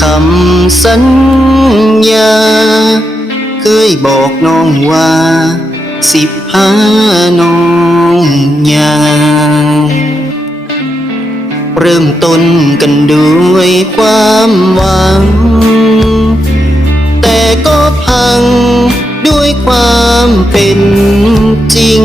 คำสัญญา เคยบอกน้องว่าสิบห้าน้องยางเริ่มต้นกันด้วยความหวัง แต่ก็พังด้วยความเป็นจริง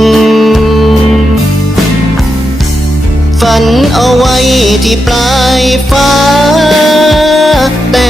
ฝันเอาไว้ที่ปลายฟ้า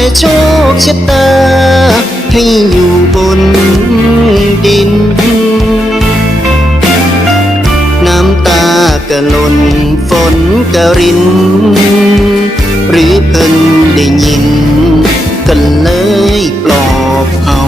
แต่โชคชะตา ให้อยู่บนดิน น้ำตากะลนฝนกะริน หรือเพิ่นได้ยิน กันเลยปลอบเอา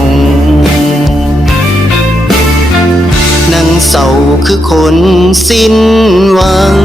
นั่งเศร้าคือคนสิ้นหวัง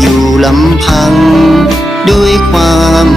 อยู่ลำพังด้วยความ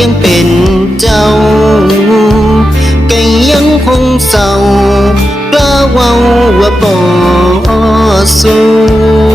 ยังเป็นเจ้าก็ยังคงเศร้ากล้าเว้าว่าบ่ส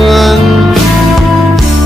วง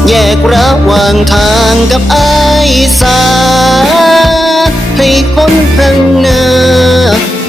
แยกระหว่างทางกับอายสา ให้คนข้างหน้า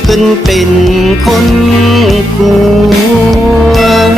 เพิ่นเป็นคนควร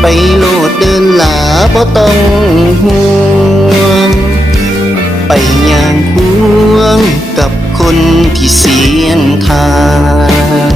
ไปโลดเดินหลาบ่ต้อง ไปย่างควงกับคนที่เสียนทาง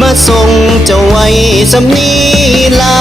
มาส่งเจ้าไว้สำนีลา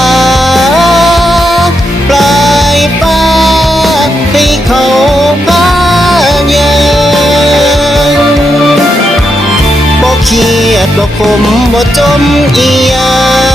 ปลายฟ้าให้เขาพายางบ่เครียดบ่ขมบ่จมอียัง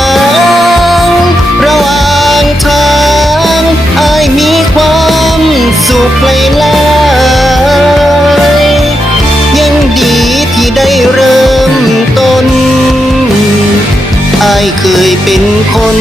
ายเคยเป็นคน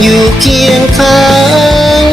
อยู่เคียงข้าง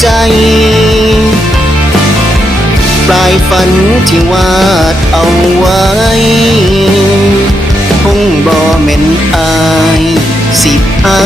ใจ ปลายฝันที่วาดเอาไว้คงบ่แม่นอาย สิพา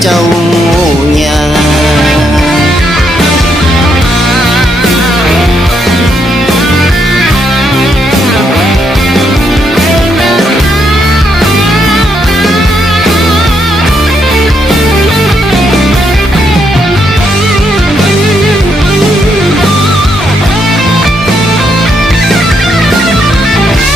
เจ้า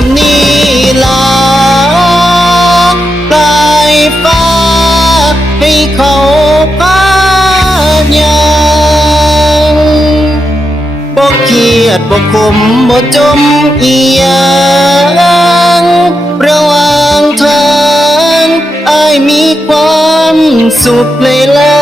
สำนีลาปลายฟ้า ให้เขาพายางบ่เครียดบ่ขมบ่จมอียังระหว่างทางอายมีความสุขเลยล่ะ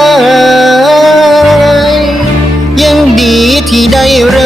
ยังดีที่ได้เริ่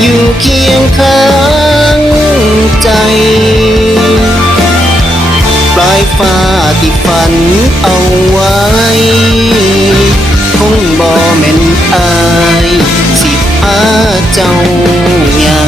อยู่เคียงข้างใจปลายฟ้าที่ฝันเอาไว้ คงบ่แม่นอายสิพาเจ้ายา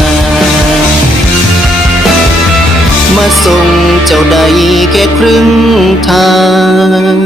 มาส่งเจ้าใดแค่ครึ่งทาง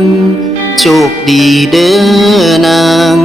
โชคดีเด้อนาง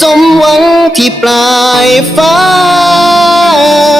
สมหวังที่ปลายฟ้า Oh.